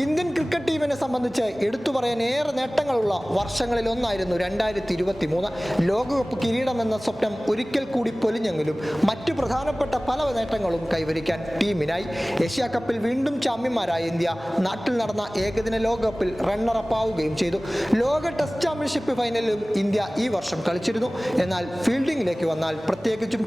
ಹಿಂದಿನ ക്രിക്കറ്റ് ടീമിനെ സംബന്ധിച്ച് എടുത്തു പറയാൻ ഏറെ നേട്ടങ്ങളുള്ള വർഷങ്ങളിൽ ഒന്നായിരുന്നു രണ്ടായിരത്തി ഇരുപത്തി മൂന്ന് ലോകകപ്പ് കിരീടം എന്ന സ്വപ്നം ഒരിക്കൽ കൂടി പൊലിഞ്ഞെങ്കിലും മറ്റു പ്രധാനപ്പെട്ട പല നേട്ടങ്ങളും കൈവരിക്കാൻ ടീമിനായി. ഏഷ്യ കപ്പിൽ വീണ്ടും ചാമ്പ്യന്മാരായ ഇന്ത്യ നാട്ടിൽ നടന്ന ഏകദിന ലോകകപ്പിൽ റണ്ണറപ്പ് ആവുകയും ചെയ്തു. ലോക ടെസ്റ്റ് ചാമ്പ്യൻഷിപ്പ് ഫൈനലിലും ഇന്ത്യ ഈ വർഷം കളിച്ചിരുന്നു. എന്നാൽ ഫീൽഡിംഗിലേക്ക് വന്നാൽ പ്രത്യേകിച്ചും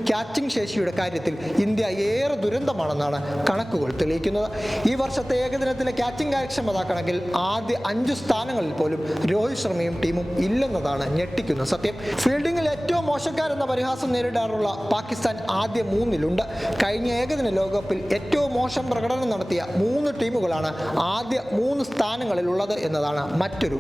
ക്യാച്ചിംഗ് ശേഷിയുടെ കാര്യത്തിൽ ഇന്ത്യ ഏറെ ദുരന്തമാണെന്നാണ് കണക്കുകൾ തെളിയിക്കുന്നത്. ഈ വർഷത്തെ ഏകദിനത്തിലെ ക്യാച്ചിംഗ് കാര്യക്ഷമത കണക്കിൽ ആദ്യ അഞ്ച് സ്ഥാനങ്ങളിൽ പോലും രോഹിത് ശർമ്മയും ടീമും ഇല്ലെന്നതാണ് ഞെട്ടിക്കുന്ന സത്യം. ഫീൽഡിംഗിൽ ഏറ്റവും മോശക്കാരെന്ന പരിഹാസം നേരിടാറുള്ള പാകിസ്ഥാൻ ആദ്യ മൂന്നിലുണ്ട്. കഴിഞ്ഞ ഏകദിന ലോകകപ്പിൽ ഏറ്റവും മോശം പ്രകടനം നടത്തിയ മൂന്ന് ടീമുകളാണ് ആദ്യ മൂന്ന് സ്ഥാനങ്ങളിലുള്ളത് എന്നതാണ് മറ്റൊരു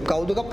കൗതുകം.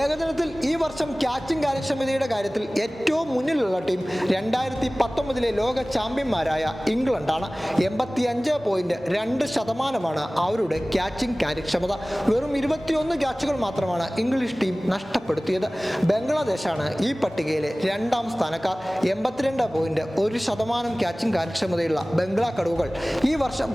ഏകദിനത്തിൽ ഈ വർഷം ക്യാച്ചിംഗ് കാര്യക്ഷമതയുടെ കാര്യത്തിൽ ഏറ്റവും മുന്നിലുള്ള ടീം രണ്ടായിരത്തി പത്തൊമ്പതിലെ ലോക ചാമ്പ്യന്മാരായ ഇംഗ്ലണ്ടാണ്. എൺപത്തി അഞ്ച് പോയിന്റ് രണ്ട് ശതമാനമാണ് അവരുടെ ക്യാച്ചിംഗ് കാര്യക്ഷമത. വെറും ഇരുപത്തിയൊന്ന് ക്യാച്ചുകൾ മാത്രമാണ് ഇംഗ്ലീഷ് ടീം നഷ്ടപ്പെടുത്തിയത്. ബംഗ്ലാദേശാണ് ഈ പട്ടികയിലെ രണ്ടാം സ്ഥാനക്കാർ. എൺപത്തിരണ്ട് പോയിന്റ് ഒരു ശതമാനം ക്യാച്ചിങ് കാര്യക്ഷമതയുള്ള ബംഗ്ലാ കടുവകൾ ഈ വർഷം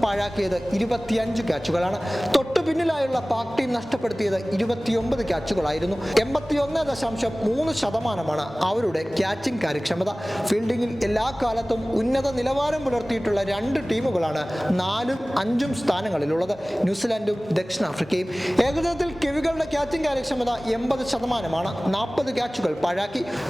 പാഴാക്കിയത് ഇരുപത്തിയഞ്ച് ക്യാച്ചുകളാണ്. തൊട്ടു പിന്നിലായുള്ള പാക് ടീം നഷ്ടപ്പെടുത്തിയത് ഇരുപത്തിയൊമ്പത് ക്യാച്ചുകളായിരുന്നു. എൺപത്തിയൊന്ന് ദശാംശം മൂന്ന് ശതമാനമാണ് അവരുടെ ക്യാച്ചിങ് കാര്യക്ഷമത. ഫീൽഡിംഗിൽ എല്ലാ കാലത്തും ഉന്നത നിലവാരം പുലർത്തിയിട്ടുള്ള രണ്ട് ടീമുകളാണ് നാലും അഞ്ചും സ്ഥാനങ്ങളിലുള്ളത്. ന്യൂസിലാൻഡും ദക്ഷിണാഫ്രിക്കയും ഏകദിനത്തിൽ കിവികളുടെ ക്യാച്ചിങ് കാര്യക്ഷമത എൺപത് ശതമാനമാണ്. നാൽപ്പത് ക്യാച്ചുകൾ പാഴാക്കി.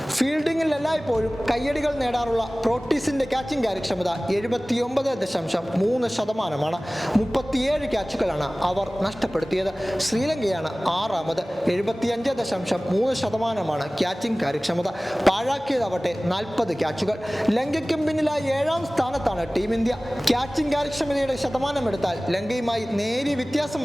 ഫീൽഡിംഗിൽ എല്ലായ്പ്പോഴും കയ്യടികൾ നേടാറുള്ള പ്രോട്ടീസിന്റെ ക്യാച്ചിങ് കാര്യക്ഷമത എഴുപത്തിയൊമ്പത് ദശാംശം മൂന്ന് ശതമാനമാണ്. മുപ്പത്തിയേഴ് ക്യാച്ചുകളാണ് അവർ നഷ്ടപ്പെടുത്തിയത്. ശ്രീലങ്കയാണ് ആറാമത്. എഴുപത്തിയഞ്ച് ദശാംശം മൂന്ന് ശതമാനമാണ് ക്യാച്ചിങ് കാര്യക്ഷമത. പാഴാക്കിയതാവട്ടെ നാൽപ്പത് ക്യാച്ചുകൾ ലങ്കയ്ക്കും പിന്നിലായി ഏഴാം സ്ഥാനത്താണ് ടീം ഇന്ത്യ. ക്യാച്ചിംഗ് കാര്യക്ഷമതയുടെ ശതമാനം എടുത്താൽ ലങ്കയുമായി നേരിയ വ്യത്യാസം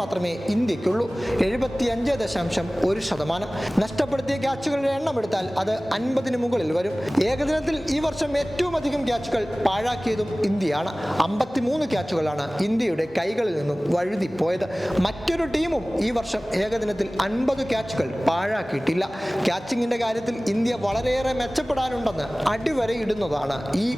മാത്രമേ ഇന്ത്യക്കുള്ളൂ. എഴുപത്തിയഞ്ച് ദശാംശം ഒരു ശതമാനം. നഷ്ടപ്പെടുത്തിയ ക്യാച്ചുകളുടെ എണ്ണം എടുത്താൽ അത് അൻപതിന് മുകളിൽ വരും. ഏകദിനത്തിൽ ഈ വർഷം ഏറ്റവും അധികം ക്യാച്ചുകൾ പാഴാക്കിയതും ഇന്ത്യയാണ്. അമ്പത്തിമൂന്ന് ക്യാച്ചുകളാണ് ഇന്ത്യയുടെ കൈകളിൽ നിന്നും വഴുതിപ്പോയത്. മറ്റൊരു ടീമും ഈ വർഷം ഏകദിനത്തിൽ അൻപത് ക്യാച്ചുകൾ പാഴാക്കിയിട്ടില്ല. ക്യാച്ചിങ്ങിന്റെ കാര്യത്തിൽ ഇന്ത്യ വളരെയേറെ മെച്ചപ്പെടാനുണ്ടെന്ന് അടിവരയിടുന്നതാണ് ഈ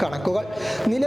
കണക്കുകൾ.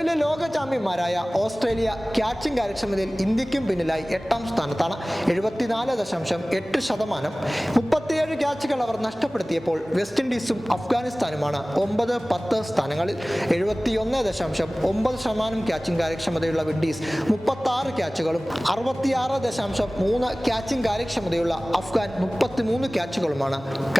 നിലവിലെ ലോക ചാമ്പ്യന്മാരായ ഓസ്ട്രേലിയ ക്യാച്ചിങ് കാര്യക്ഷമതയിൽ ഇന്ത്യക്കും പിന്നിലായി എട്ടാം സ്ഥാനത്താണ്. എഴുപത്തിനാല് ദശാംശം എട്ട് ശതമാനം. മുപ്പത്തിയേഴ് ക്യാച്ചുകൾ അവർ നഷ്ടപ്പെടുത്തിയപ്പോൾ വെസ്റ്റ് ഇൻഡീസും അഫ്ഗാനിസ്ഥാനുമാണ് ഒമ്പത് പത്ത് സ്ഥാനങ്ങളിൽ. എഴുപത്തിയൊന്ന് ദശാംശം ഒമ്പത് ശതമാനം ക്യാച്ചിങ് കാര്യക്ഷമതയുള്ള വിൻഡീസ് മുപ്പത്തി ആറ് ക്യാച്ചുകളും അറുപത്തിയാറ് ദശാംശം മൂന്ന് ക്യാച്ചിങ് കാര്യക്ഷമതയുള്ള അഫ്ഗാൻ മുപ്പത്തിമൂന്ന് ക്യാച്ചുകളുമാണ്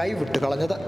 കൈവിട്ട് കളഞ്ഞത്